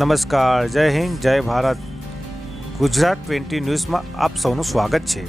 નમસ્કાર જય હિન્દ જય ભારત. ગુજરાત ટ્વેન્ટી ન્યૂઝમાં આપ સૌનું સ્વાગત છે.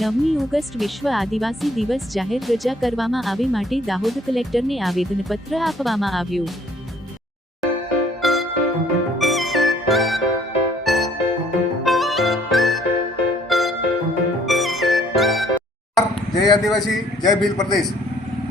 નવમી ઓગસ્ટ વિશ્વ આદિવાસી દિવસ જાહેર રજા કરવામાં આવે માટે દાહોદ કલેક્ટરને આવેદનપત્ર આપવામાં આવ્યું. જય આદિવાસી જય ભીલ પ્રદેશ.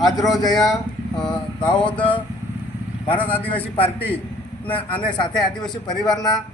આજરોજ અહીંયા દાહોદ ભારત આદિવાસી પાર્ટી અને સાથે આદિવાસી પરિવારના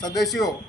સદસ્યો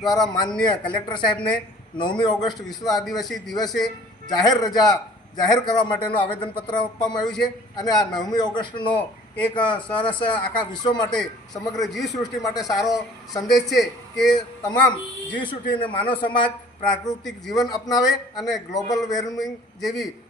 દ્વારા માનનીય કલેક્ટર સાહેબને નવમી ઓગસ્ટ વિશ્વ આદિવાસી દિવસે જાહેર રજા જાહેર કરવા માટેનું આવેદનપત્ર આપવામાં આવ્યું છે. અને આ નવમી ઓગસ્ટનો એક સરસ આખા વિશ્વ માટે, સમગ્ર જીવસૃષ્ટિ માટે સારો સંદેશ છે કે તમામ જીવસૃષ્ટિ અને માનવ સમાજ પ્રાકૃતિક જીવન અપનાવે અને ગ્લોબલ વોર્મિંગ જેવી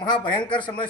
મહાભયંકર મહા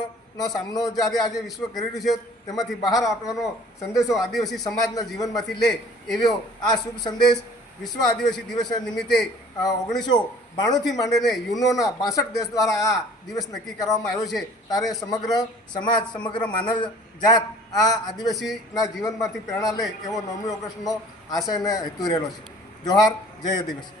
સમસ્યાઓનો સામનો જ્યારે આજે વિશ્વ કરી રહ્યું છે, તેમાંથી બહાર આવવાનો સંદેશો આદિવાસી સમાજના જીવનમાંથી લે એવો આ શુભ સંદેશ વિશ્વ આદિવાસી દિવસના નિમિત્તે ઓગણીસો બાણુંથી માંડીને યુનોના બાસઠ દેશ દ્વારા આ દિવસ નક્કી કરવામાં આવ્યો છે. ત્યારે સમગ્ર સમાજ, સમગ્ર માનવ જાત આ આદિવાસીના જીવનમાંથી પ્રેરણા લે એવો નવમી ઓગસ્ટનો આશય અને હેતુ રહેલો છે. જોહાર, જય આદિવાસી.